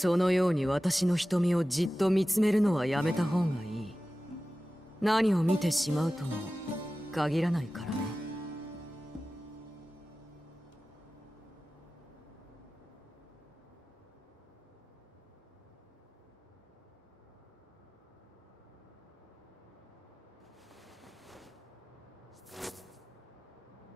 そのように私の瞳をじっと見つめるのはやめた方がいい。何を見てしまうとも限らないからね。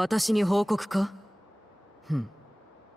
私に報告か？ふん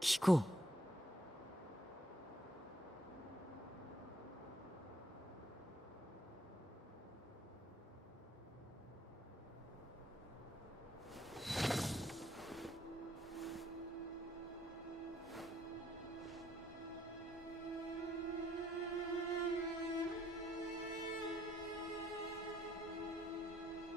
聞こう。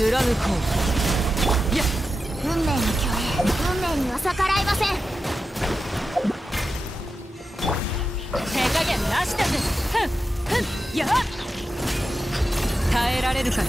貫こうや運命の共栄運命には逆らいません手加減なしだぜふんふんや耐えられるか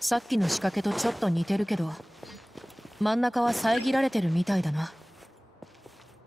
さっきの仕掛けとちょっと似てるけど。真ん中は遮られてるみたいだな。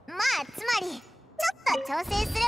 まあつまりちょっと調整する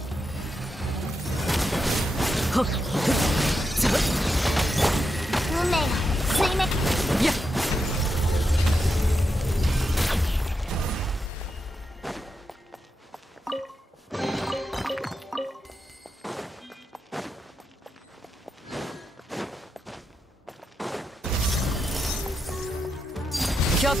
キャッツ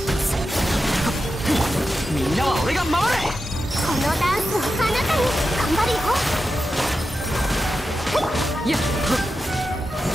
みんなは俺が守れこのダンスをあなたに頑張るよやっほっ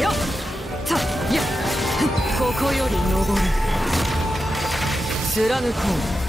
よっと。やっここより登る。貫こう。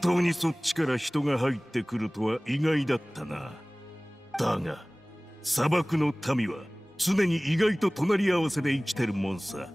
当にそっちから人が入ってくるとは意外だったな。だが砂漠の民は常に意外と隣り合わせで生きてるもんさ。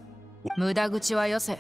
無駄口はよせ。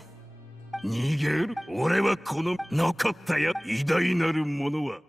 逃げる？俺はこの残ったや偉大なる者は。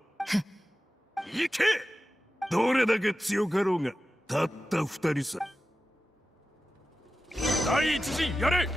行け！どれだけ強かろうがたった二人さ。第一陣やれ！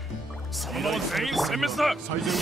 そのまま全員殲滅だ！最善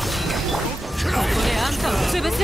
ここであん。たを潰す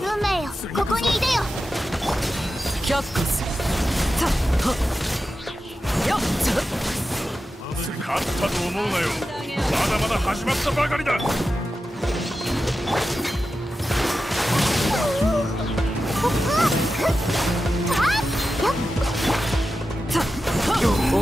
運命よここにいでよ却下するさはよっ勝ったと思うなよまだまだ始まったばかりだ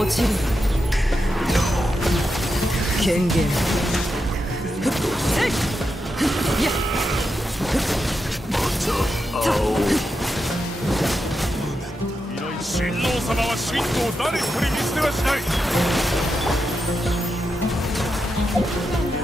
落ちる権限ふっせいふっや親王様は信徒を誰一人見捨てはしない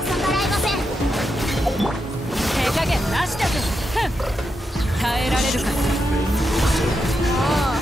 逆らえません手加減なしだぜ耐えられるかあっちゃってやっ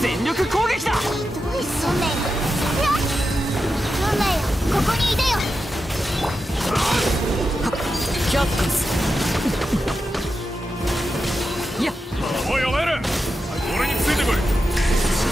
全力攻撃だ。ひどい運命よ運命よ。ここにいでよ。却下するや。おいお前ら俺についてこい。使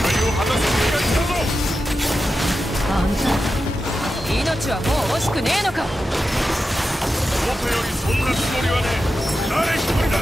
いを果たす時が来たぞ。あんた命はもう惜しくねえのか。元よりそんなつもりはねえ誰一人だ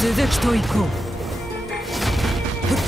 続きと行こう。ふっ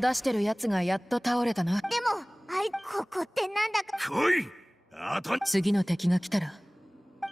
を出してる奴がやっと倒れたな。でもあいここってなんだか。来い。あと次の敵が来たら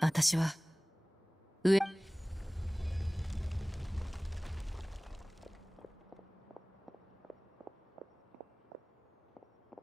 私は上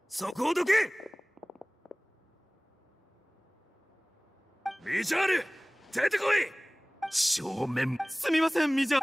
そこをどけ。ミジャール出てこい。正面。すみませんミジャ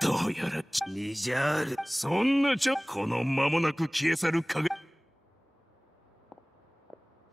どうやらミジャール。そんなちゃこの間もなく消え去る影。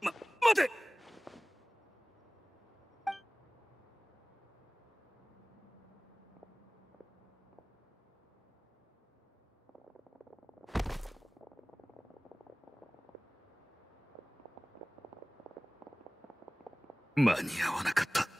ま待て。間に合わなかった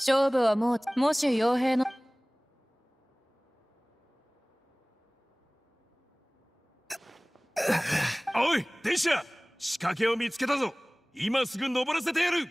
勝負はもうもし傭兵の。おい電車。仕掛けを見つけたぞ。今すぐ登らせてやる。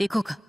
行こうか。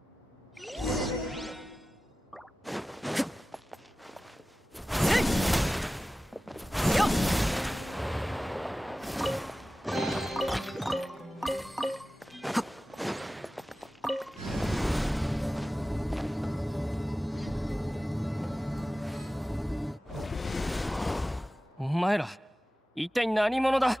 一体何者だ？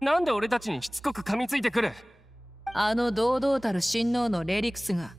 なんで俺たちにしつこく噛みついてくる？あの堂々たる親王のレリクスが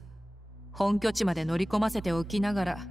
本拠地まで乗り込ませておきながら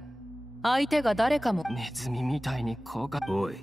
相手が誰かもネズミみたいに効果おい。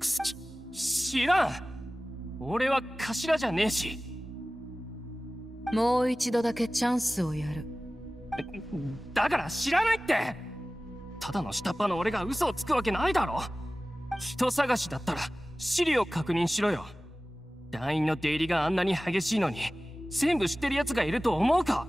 くすち知らん。俺は頭じゃねえし。もう一度だけチャンスをやる。だから知らないって。ただの下っ端の俺が嘘をつくわけないだろ。人探しだったら資料確認しろよ。団員の出入りがあんなに激しいのに全部知ってる奴がいると思うか？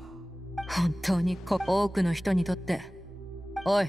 本当にこ多くの人にとって。おい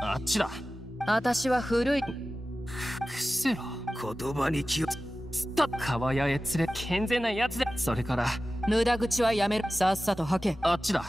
あっちだ。私は古い。くせろ。言葉に気をつった。川屋へ連れ健全な奴で。それから無駄口はやめる。さっさと吐け。あっちだ。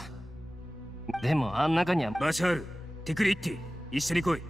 でもあん中にはバシャールテクリッティ一緒に来い。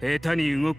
下手に動く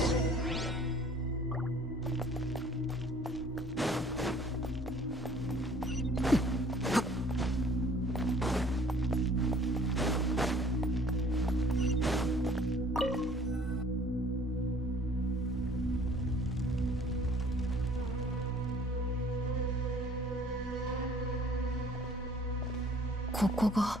ここが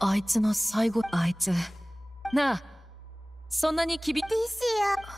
あいつの最後あいつ。なあ。そんなに厳ティシア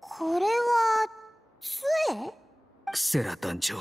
これは杖？クセラ団長。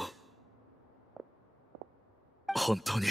本当に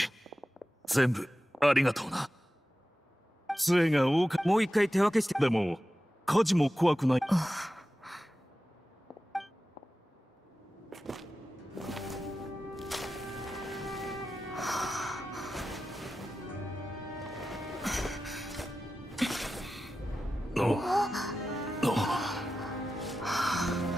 全部ありがとうな。杖が多かもう一回手分けして。でも火事も怖くない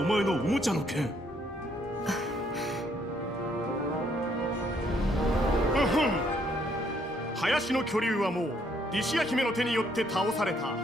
お前のおもちゃの剣林の巨竜はもうディシア姫の手によって倒された。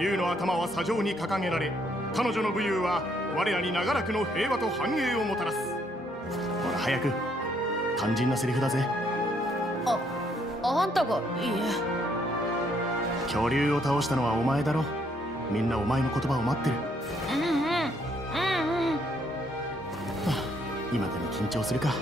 竜の頭は砂上に掲げられ彼女の武勇は我らに長らくの平和と繁栄をもたらす。ほら早く。肝心なセリフだぜ。ああんたがいい恐竜を倒したのはお前だろ。みんなお前の言葉を待ってる。うん今だに緊張するか。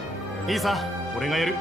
いいさ俺がやる。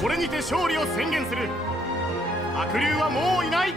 これにて勝利を宣言する。悪竜はもういない。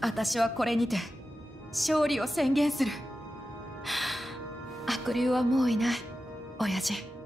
私はこれにて勝利を宣言する。悪竜はもういない親父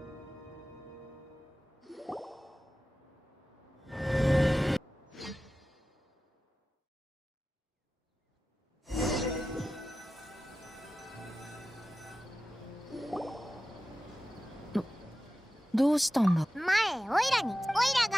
どうしたんだ？前オイラにオイラが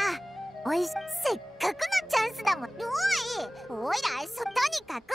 おいせっかくのチャンスだもん。おいオイラそとにかく。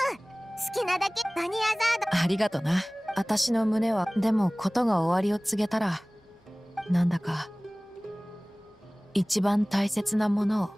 好きなだけダニアザード。ありがとな。私の胸はでもことが終わりを告げたらなんだか一番大切なものを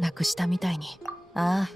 なくしたみたいに。ああ。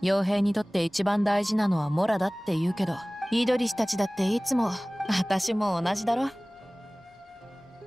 傭兵にとって一番大事なのはモラだって言うけどイドリスたちだっていつも私も同じだろ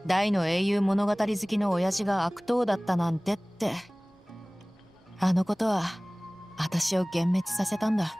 大の英雄物語好きの親父が悪党だったなんてって。あのことは私を幻滅させたんだ。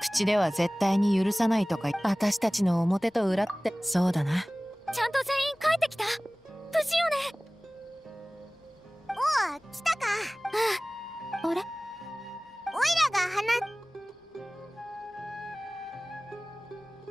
口では絶対に許さないとか私たちの表と裏って。そうだな。ちゃんと全員帰ってきた。無事よね。おお来たか。ああ。れ？オイラが話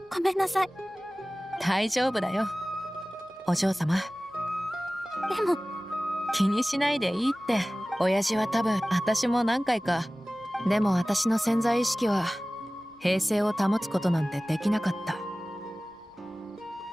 ごめんなさい。大丈夫だよお嬢様。でも。気にしないでいいって。親父は多分私も何回か。でも私の潜在意識は平静を保つことなんてできなかった。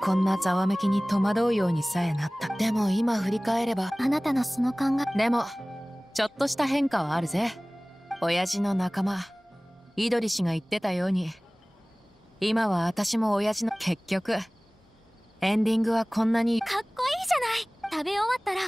こんなざわめきに戸惑うようにさえなった。でも今振り返ればあなたのその考え。でもちょっとした変化はあるぜ。親父の仲間イドリ氏が言ってたように今は私も親父の結局エンディングはこんなに。かっこいいじゃない。食べ終わったら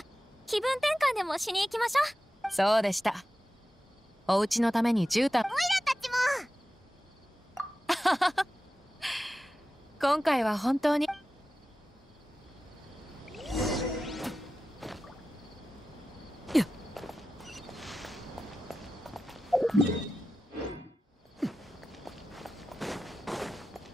気分転換でもしに行きましょう。そうでした。お家のために絨毯。オイラたちも。今回は本当に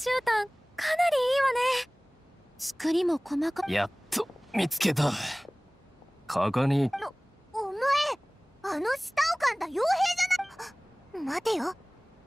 絨毯かなりいいわね作りも細かやっと見つけた。ここに。お前あの下を噛んだ傭兵じゃない。待てよ。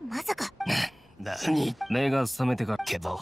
まさか。何？目が覚めてからけど。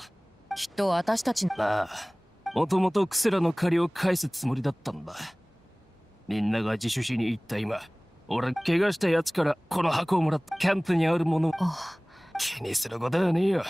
きっと私たちなあ。もともとクセラの借りを返すつもりだったんだ。みんなが自首しに行った今。俺怪我したやつからこの箱をもらったキャンプにあるもの。気にすることはねえよ。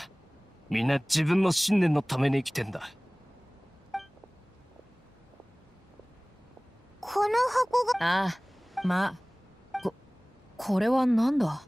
みんな自分の信念のために生きてんだこの箱が。ああまあここれはなんだ？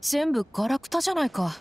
全部ガラクタじゃないか。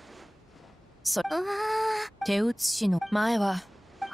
そ手写しの前は。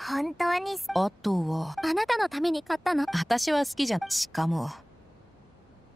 本当にあとは。あなたのために買ったの？私は好きじゃん。しかも。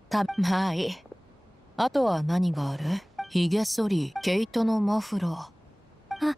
たまあいい。あとは何がある？ヒゲ剃り毛糸のマフラー。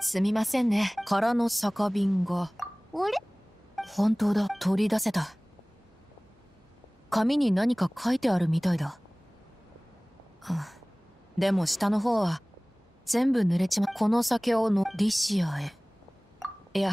すみませんね。空の酒瓶が。あれ？本当だ取り出せた。紙に何か書いてあるみたいだ。でも下の方は全部濡れちまこの酒をのリシアへ。いや。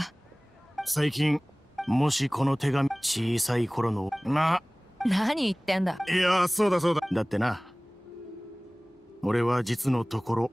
最近もしこの手紙小さい頃のまあ何言ってんだ。いやそうだそうだ。だってな。俺は実のところ。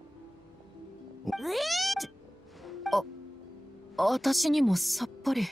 えあ私にもさっぱり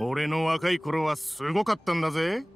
俺の若い頃はすごかったんだぜ。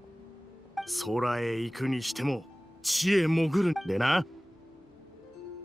空へ行くにしても地へ潜るでな。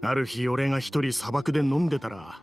ある日俺が一人砂漠で飲んでたら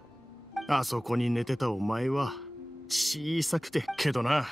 あそこに寝てたお前は小さくてけどな。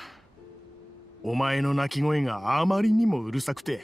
お前の泣き声があまりにもうるさくて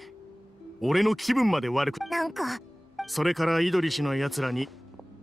俺の気分まで悪く。なんか。それからイドリ氏の奴らに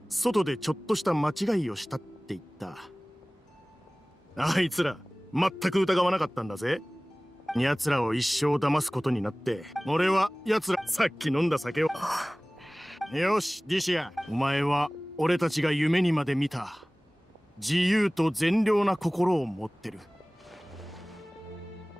外でちょっとした間違いをしたって言った。あいつら全く疑わなかったんだぜ。奴らを一生騙すことになって俺は奴らさっき飲んだ酒を。よしディシア。お前は俺たちが夢にまで見た自由と善良な心を持ってる。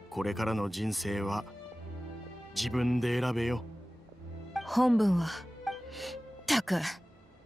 これからの人生は自分で選べよ。本文はたく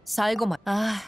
最後まああ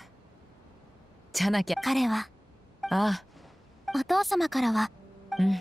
じゃなきゃ。彼は？ああお父様からは。うん。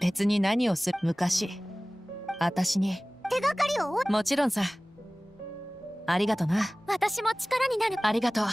別に何をする？昔。私に。手がかりをもちろんさ。ありがとな。私も力になる。ありがとう。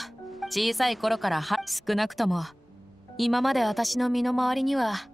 小さい頃からは少なくとも。今まで私の身の回りには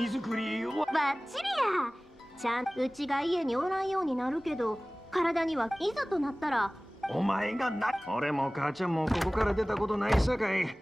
荷造りはバッチリや。ちゃんうちが家におらんようになるけど体にはいざとなったら。お前がな。俺も母ちゃんもここから出たことないさかい。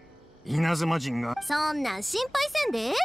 稲妻人が。そんなん心配せんでええっ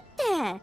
て。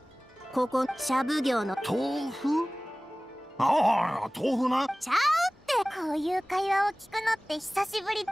ここしゃぶ業の。豆腐？ああ豆腐な。ちゃうって。こういう会話を聞くのって久しぶり。あ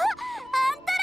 あんたら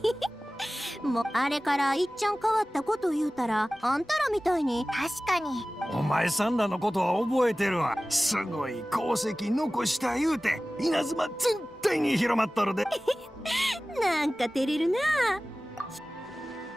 やもうあれからいっちゃん変わったこと言うたらあんたらみたいに。確かに。お前さんらのことは覚えてるわ。すごい功績残した言うて稲妻全体に広まっとるで。なんか照れるな。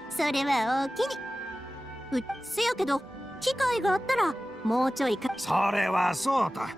それはおおきに。うせやけど機会があったらもうちょいか。それはそうだ。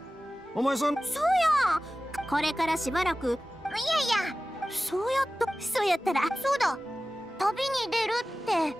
お前さん。そうや。これからしばらく。いやいや。そうやっと。そうやったら。そうだ旅に出るって。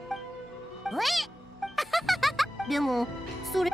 え？でもそれ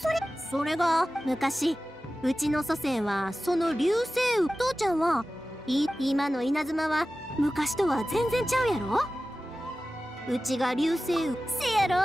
それそれが昔うちの祖先はその流星雨父ちゃんはい今の稲妻は昔とは全然ちゃうやろ？うちが流星雨せやろ？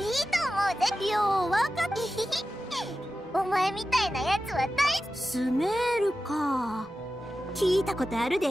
いいと思うぜ。ようわかっお前みたいなやつは大スメールか。聞いたことあるで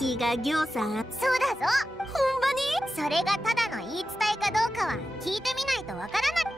気がぎょうさん。そうだぞ。ほんまに。それがただの言い伝えかどうかは聞いてみないとわからない。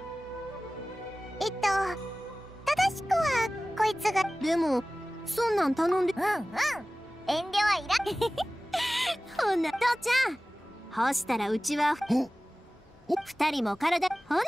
えっと正しくはこいつが。でもそんなん頼んで。うんうん。遠慮はいらん。ほな。父ちゃんほしたらうちは。二人も体。ほら。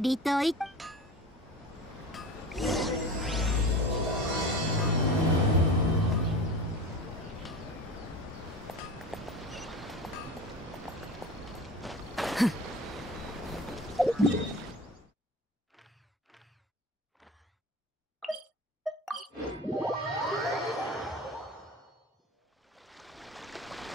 離島行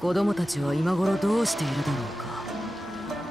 子供たちは今頃どうしているだろうか。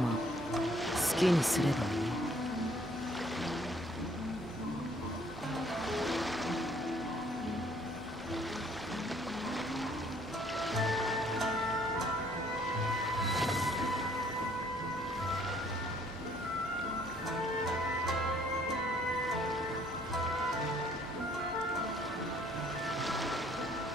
まあ好きにすればいい。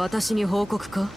私に報告か？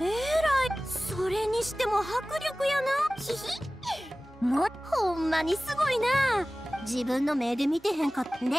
えらい。それにしても迫力やな。ひ ひもほんまにすごいな。自分の目で見てへんかったんで。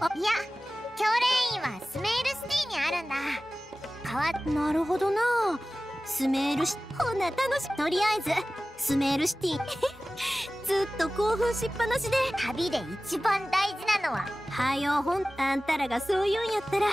あいや教練院はスメールシティにあるんだ。川なるほどな。スメールシほな楽しとりあえずスメールシティ。ずっと興奮しっぱなしで。旅で一番大事なのは。はよほんあんたらがそう言うんやったら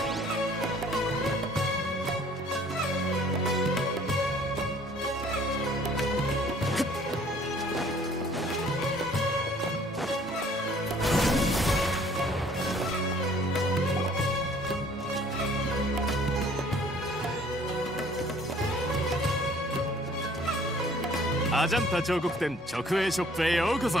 ャンタ彫刻店直営ショップへようこそ。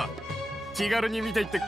気軽に見ていって。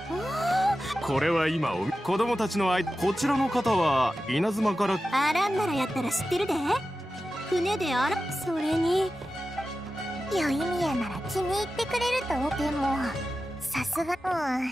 これは今お子供たちの間こちらの方は稲妻から。あらんならやったら知ってるで。船であらそれに。よいみやなら気に入ってくれると思っても。さすが。うん。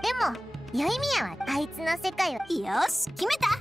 でもよいみやはあいつの世界を。よし決めた。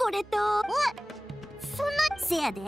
これとそんなせやで。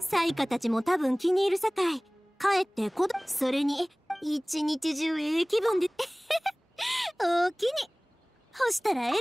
サイカたちも多分気に入るさかい。帰ってこどそれに一日中ええ気分で おおきに。ほしたらえら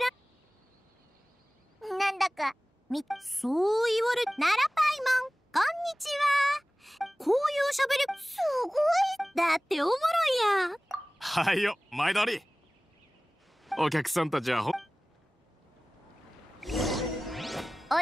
なんだかみそう言われならパイモンこんにちはこういうしゃべりすごいだっておもろいやん。はいよ前通り。お客さんたちはほオ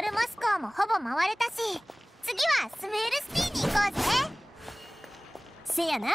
ルモス港もほぼ回れたし次はスメールシティに行こうぜせやな。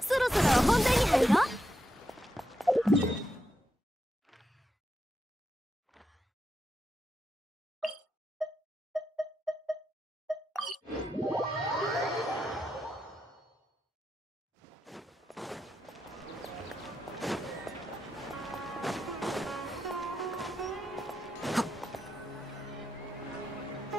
そろそろ本題に入ろう。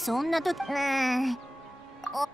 そんな時うん。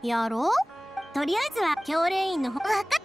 やろう？とりあえずは教練員のほ分かったぞ。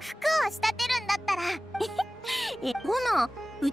服を仕立てるんだったら。えほなううん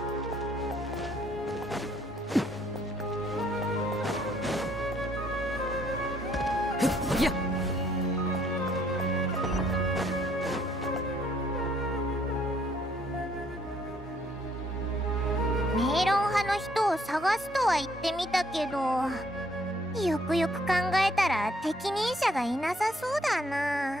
なさそうだな。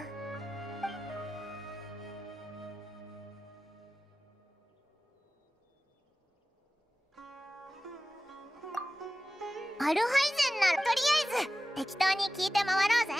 アルハイゼンならとりあえず適当に聞いて回ろうぜ。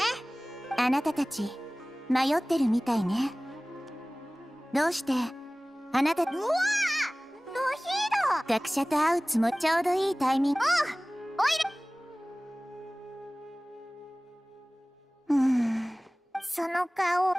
あなたたち迷ってるみたいね。どうしてあなたうわー！ロヒード学者と会うつもちょうどいいタイミング。おうお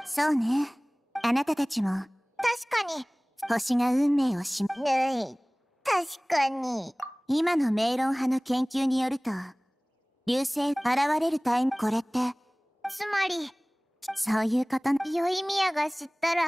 そうね。あなたたちも。確かに。星が運命をしね確かに。今のメイロン派の研究によると流星現れるタイムこれって。つまりそういうこと。なよいみやが知ったら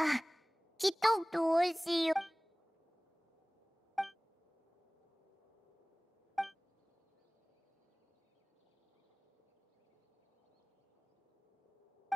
きっとどうしよう。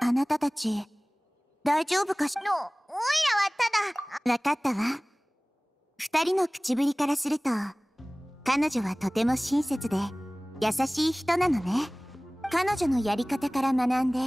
あなたたち大丈夫かしのおいらはただ。わかったわ。二人の口ぶりからすると彼女はとても親切で優しい人なのね。彼女のやり方から学んで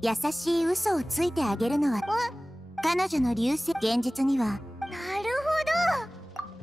優しい嘘をついてあげるのは彼女の流星現実には。なる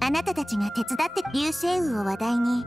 あなたたちが手伝って流星雨を話題に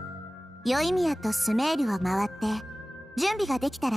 ヨイミヤとスメールを回って準備ができたら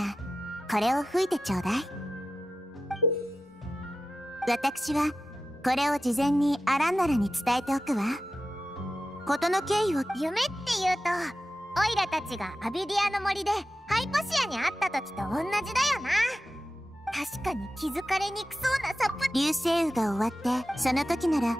これを吹いてちょうだい私はこれを事前にアランナラに伝えておくわ。事の経緯を夢って言うとオイラたちがアビディアの森でハイパシアに会った時と同じだよな。確かに気づかれにくそうなサプ流星雨が終わってその時なら。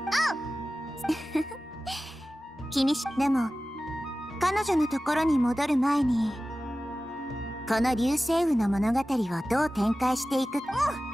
気にしでも彼女のところに戻る前にこの流星雨の物語をどう展開していく考え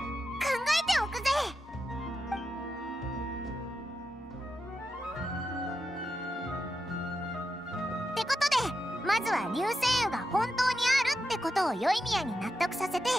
をヨイミヤに納得させて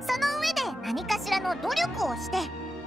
その上で何かしらの努力をして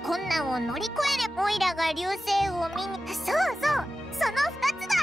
困難を乗り越えればオイラが流星雨を見にそうそうその2つだ。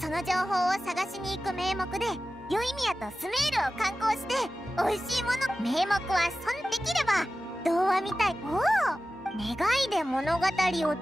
その情報を探しに行く名目でヨイミヤとスメールを観光して美味しいもの名目は損できれば童話みたい。おお願いで物語をおお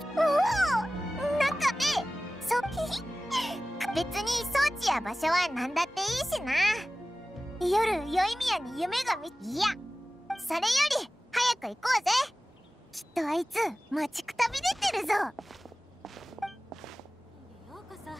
中でそっ 別に装置や場所は何だっていいしな。夜宵宮に夢が見いやそれより早く行こうぜ。きっとあいつ待ちくたびれてるぞ。ようこそ。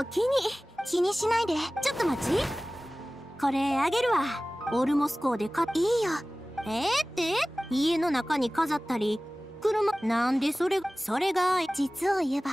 おおきに気にしないで。ちょっと待ち。これあげるわ。オルモス港で買っていいよ。えー、って？家の中に飾ったり車。なんでそれそれが？実を言えば。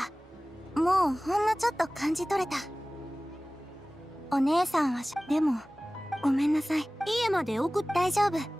もうほんのちょっと感じ取れた。お姉さんはしでもごめんなさい。家まで送っ大丈夫。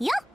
よ。っ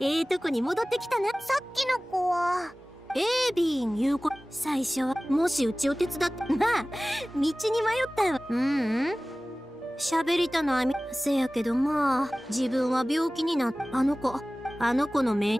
ええとこに戻ってきたな。さっきの子は。エービーン言うこ最初はもしうちを手伝って。まあ道に迷ったわ。うんうん。喋りたのはみせやけどまあ自分は病気になった。あの子あの子の目。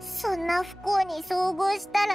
そんな不幸に遭遇したら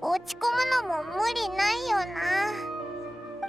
落ち込むのも無理ないよな。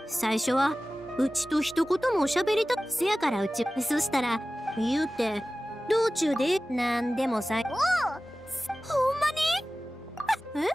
最初はうちと一言も喋りたせやからうち。そしたら言うて道中で何でもさおおほんまに？え？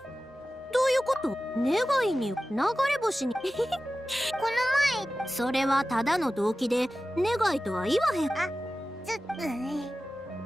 どういうこと？願いに流れ星に。この前。それはただの動機で願いとは言わへん。あちょっとね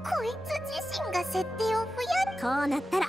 こいつ自身が設定を増やこうなったら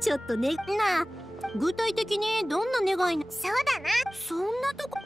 ちょっとねな具体的にどんな願いな？そうだな。そんなとこ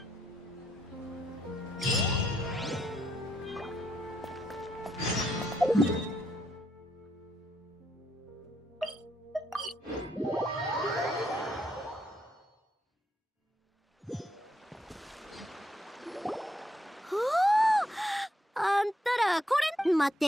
待って。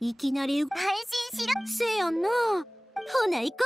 いきなり安心しろせやんな。ほな行こ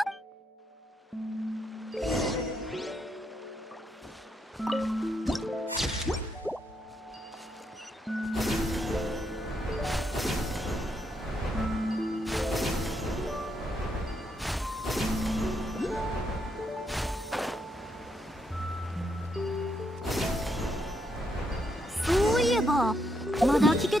まだ聞け。お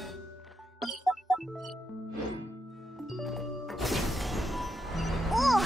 う。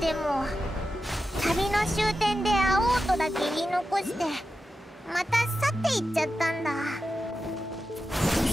でも旅の終点で会おうとだけ言い残してまた去っていっちゃったんだ。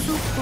そっか。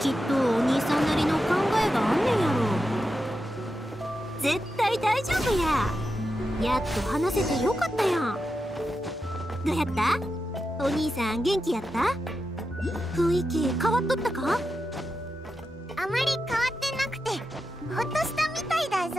きっとお兄さんなりの考えがあんねんやろ。絶対大丈夫や。やっと話せてよかったやん。どうやった？お兄さん元気やった？雰囲気変わっとったか？あまり変わってなくてほっとしたみたいだぞ。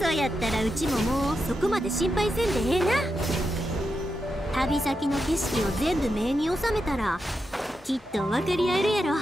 そうやったらうちももうそこまで心配せんでええな。旅先の景色を全部目に収めたらきっと分かり合えるやろ。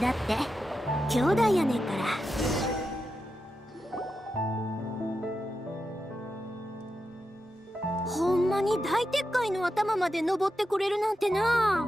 だって兄弟やねんからに大鉄界の頭まで登ってこれるなんてな。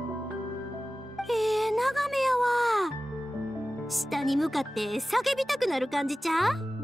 ええ眺めやわ。下に向かって叫びたくなる感じちゃう？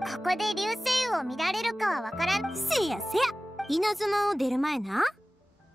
ここで流星雨を見られるかはわからん。せやせや。稲妻を出る前な。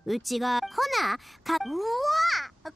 うちがほなかうわこんなにいっ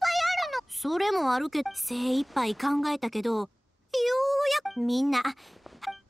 ぱいあるの。それもあるけど精一杯考えたけどようやくみんな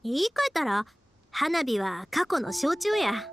言い換えたら花火は過去の象徴や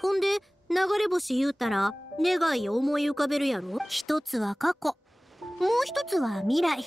ほんで流れ星言うたら願いを思い浮かべるやろ？一つは過去。もう一つは未来。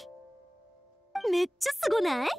めっちゃすごない？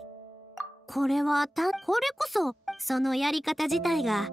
これはたこれこそそのやり方自体が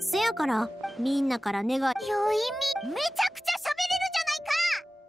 せやからみんなから願いよいみめちゃくちゃ喋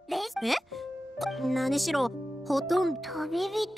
れるじゃないか！え？何しろほとんど旅人。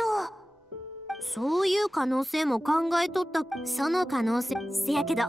そういう可能性も考えとったその可能性。せやけど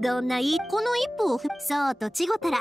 どんないこの一歩をふそうとちごたら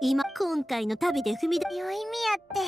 今今回の旅で踏み出よいみやって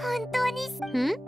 本当にん？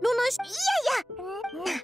どないしいやいや。な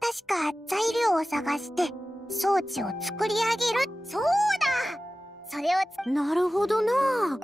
確か材料を探して装置を作り上げる。そうだ。それをなるほどな。あ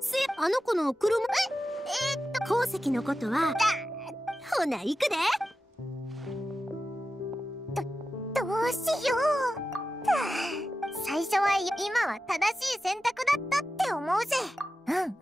せあの子の車ええー、っと。鉱石のことはほな行くで。どどうしよう最初は今は正しい選択だったって思うぜ。うんうん。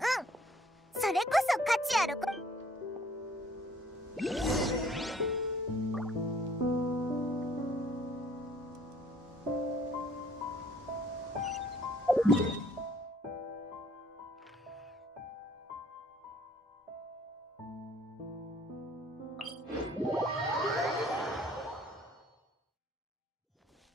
それこそ価値あるこ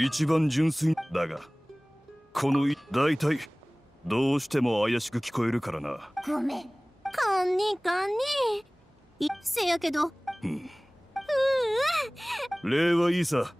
一番純粋だがこの大体どうしても怪しく聞こえるからな。ごめんかんにかんにいせやけど。うん。礼はいいさ。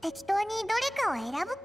適当にどれかを選ぶか。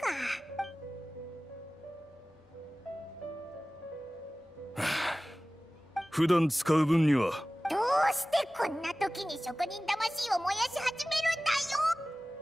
普段使う分には。どうしてこんな時に職人魂を燃やし始めるんだよ。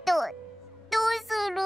どどうする？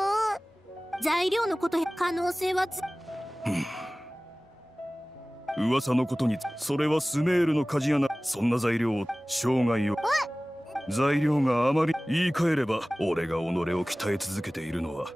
材料のことや可能性はつ噂のことにそれはスメールの鍛冶屋なそんな材料を生涯を。材料があまり言い換えれば俺が己を鍛え続けているのは。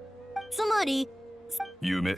つまり夢。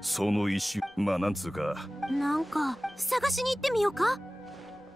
その一種まあなんつうか。なんか探しに行ってみようか？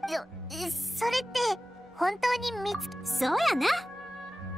そそれって本当に見つそうやな。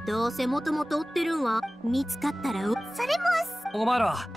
どうせもともと追ってるんは見つかったらうそれもお前ら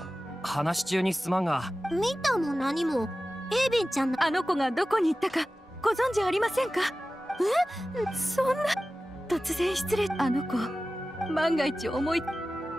話し中にすまんが。見たも何も。エイベンちゃんのあの子がどこに行ったかご存知ありませんか？え？そんな突然失礼あの子万が一思い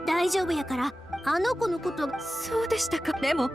大丈夫やからあの子のことそうでしたか？でも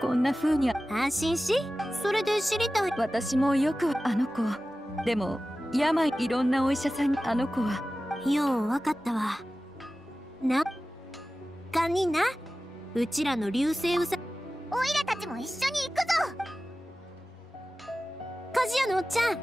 こんな風に安心しそれで知りたい。私もよくあの子でも病いろんなお医者さんにあの子は。よう分かったわ。な堪忍な。うちらの流星うさオイラたちも一緒に行くぞ。鍛冶屋のおっちゃん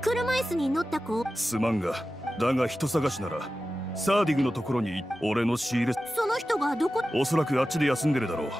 車椅子に乗った子。すまんがだが人探しならサーディグのところに俺の仕入れ。その人がどこ？おそらくあっちで休んでるだろう。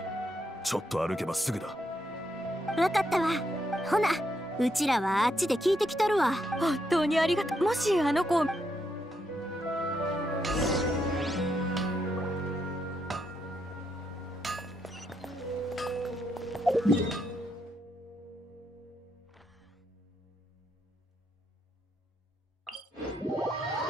ちょっと歩けばすぐだ。分かったわ。ほなうちらはあっちで聞いてきたるわ。本当にありがとうもしあの子を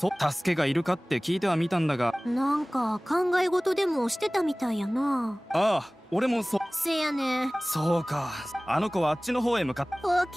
そ助けがいるかって聞いてはみたんだが。なんか考え事でもしてたみたいやな。ああ俺もそせやね。そうか。あの子はあっちの方へ向かっおおき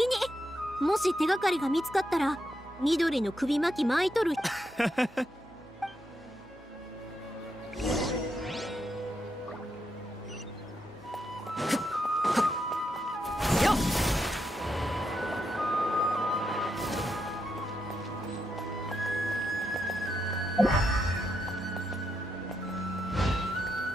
に。もし手がかりが見つかったら緑の首巻き巻いとる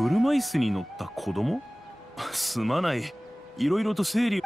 車椅子に乗った子供？すまない。いろいろと整理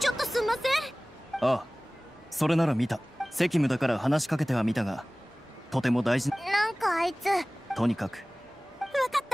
ちょっとすんませんああそれなら見た。責務だから話しかけてはみたがとても大事なんかあいつ。とにかく。分かっ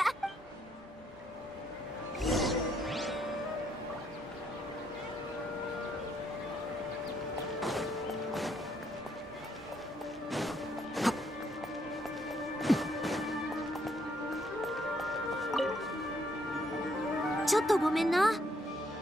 た。ちょっとごめんな。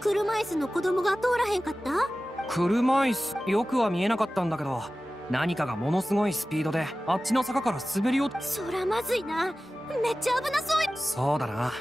車椅子の子供が通らへんかった？車椅子よくは見えなかったんだけど何かがものすごいスピードであっちの坂から滑り落そらまずいな。めっちゃ危なそう。やそうだな。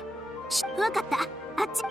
分かった。あっち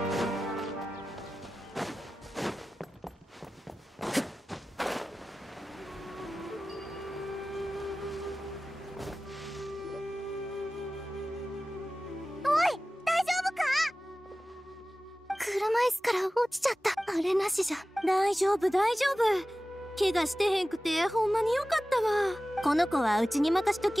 丈夫大丈夫。怪我してへんくてほんまによかったわ。この子はうちに任しとき。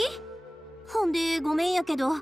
ほんでごめんやけど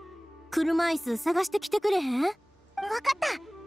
車椅子探してきてくれへん？わかった。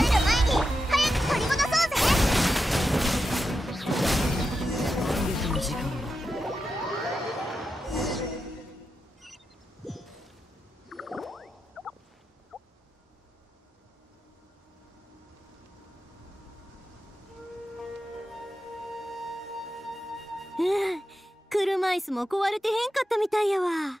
車椅子も壊れてへんかったみたいやわ。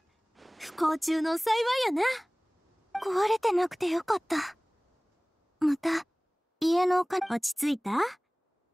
不幸中の幸いやな。壊れてなくてよかった。また家のお金。落ち着いた？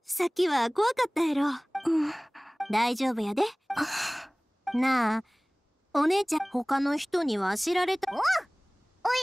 さっきは怖かったやろ。うん。大丈夫やで。なあお姉ちゃん他の人には知られた？おおい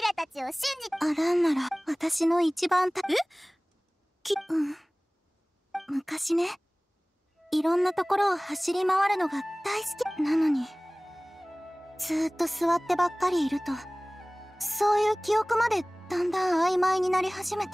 らたちを信じあらんなら私の一番たえ？きうん。昔ねいろんなところを走り回るのが大好きなのに。ずーっと座ってばっかりいるとそういう記憶までだんだん曖昧になり始めて。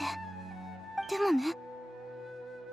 でもね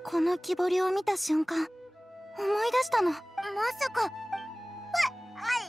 この木彫りを見た瞬間思い出したの。まさか。わあ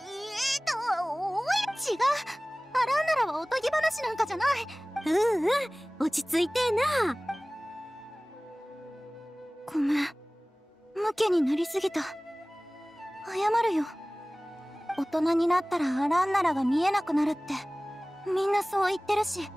えーとおい違う。アランナラはおとぎ話なんかじゃない。うんうん落ち着いてえな。ごめん無気になりすぎた。謝るよ。大人になったらアランナラが見えなくなるって。みんなそう言ってるし。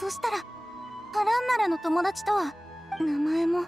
そしたらアランナラの友達とは名前も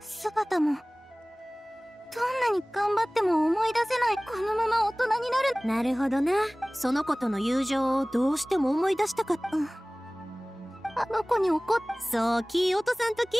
姿もどんなに頑張っても思い出せないこのまま大人になる。なるほどな。その子との友情をどうしても思い出したかった、うん、あの子に怒っそう気落とさんとき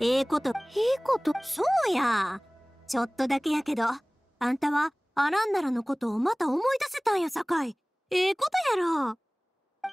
ええこと。いいこと？そうや。ちょっとだけやけどあんたはアランナラのことをまた思い出せたんやさかいええことやろ。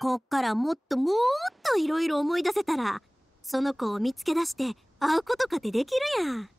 こっからもっともっといろいろ思い出せたらその子を見つけ出して会うことかてできるやん。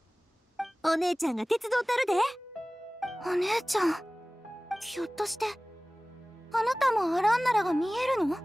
お姉ちゃんが手伝うたるで。お姉ちゃんひょっとしてあなたもアランナラが見えるの？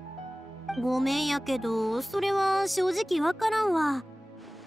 ごめんやけどそれは正直わからんわ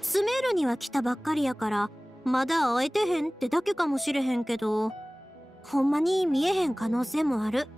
スメールには来たばっかりやからまだ会えてへんってだけかもしれへんけどほんまに見えへん可能性もある。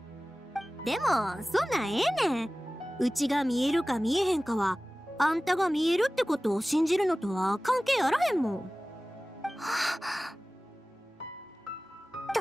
でもそんなんええねん。うちが見えるか見えへんかはあんたが見えるってことを信じるのとは関係あらへんもん。ど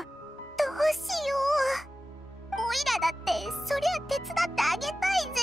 どうしよう。おいらだってそりゃ手伝ってあげたいぜ。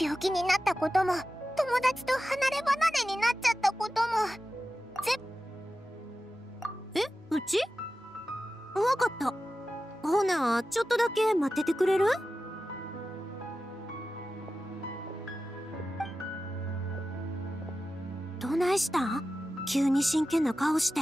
病気になったことも友達と離れ離れになっちゃったことも。ぜえうち？わかった。ほなちょっとだけ待っててくれる？どないした？ん急に真剣な顔して。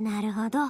なるほど。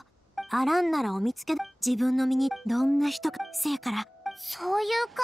アランならを見つけ自分の身にどんな人かせやから。そういう考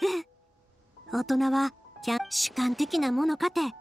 えだって大人はキャ主観的なものかてな。あ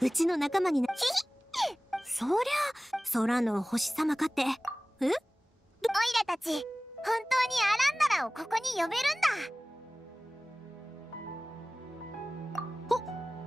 うちの仲間になそりゃ空の星様かって。え？おいらたち本当にアランナラをここに呼べるんだ。ほ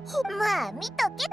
ほまあ見とけ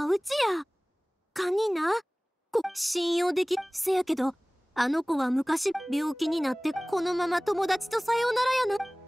はうちや。堪忍な。こ信用できせやけどあの子は昔病気になってこのまま友達とさようならやな。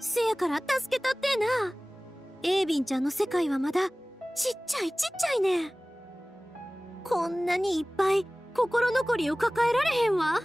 せやから助けたってな。エイビンちゃんの世界はまだちっちゃいちっちゃいね。こんなにいっぱい心残りを抱えられへんわ。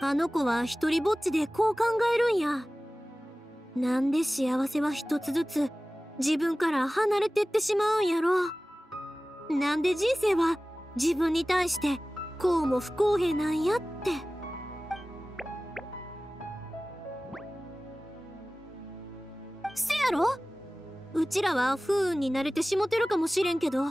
あの子は一人ぼっちでこう考えるんや。なんで幸せは一つずつ自分から離れてってしまうんやろ。なんで人生は自分に対してこうも不公平なんやって。せやろ？うちらは不運に慣れてしもてるかもしれんけど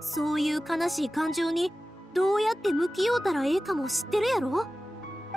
そういう悲しい感情にどうやって向き合うたらええかも知ってるやろ？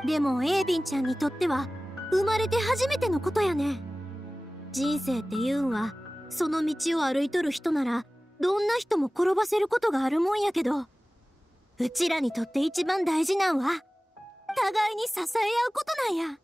でもエービンちゃんにとっては生まれて初めてのことやね。人生っていうんはその道を歩いとる人ならどんな人も転ばせることがあるもんやけど。うちらにとって一番大事なんは互いに支え合うことなんや。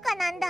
かなんだ。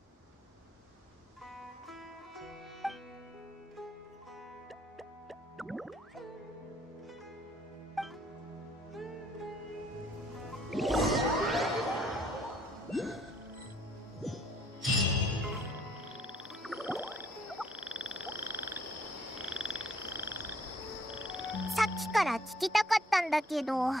から聞きたかったんだけど準備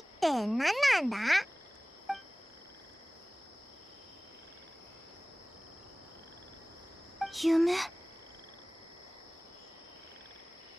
って何なんだ？夢？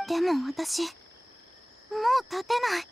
でも私もう立てない。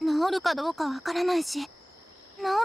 治るかどうかわからないし治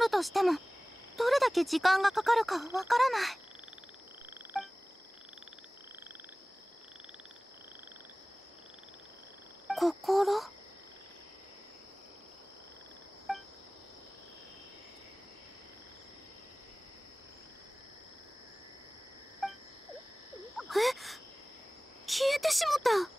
るとしてもどれだけ時間がかかるかわからない心え消えてしもた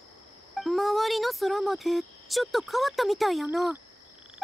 周りの空までちょっと変わったみたいやな。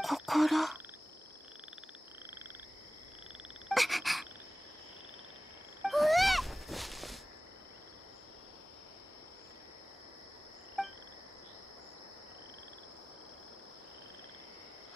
心。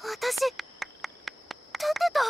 私立てた。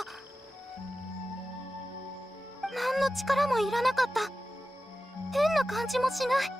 何の力もいらなかった。変な感じもしない。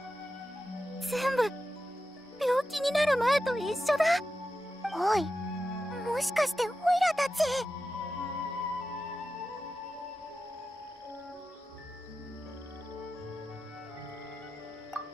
全部気になる前と一緒だ。おい。もしかしてオイラたち。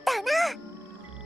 だな。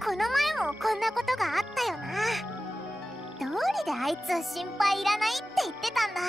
この前もこんなことがあったよな。どうりであいつ心配いらないって言ってたんだ。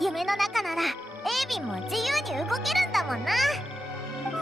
夢の中ならエイビンも自由に動けるんだもんな。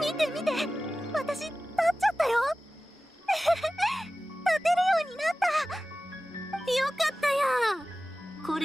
見て見て。私立っちゃったよ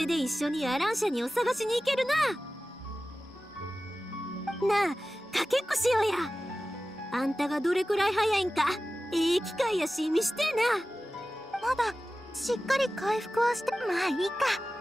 れで一緒にアラン社にお探しに行けるな。なあかけっこしようや。あんたがどれくらい早いんかええ機会やし見してえな。まだしっかり回復はしてまあいいか。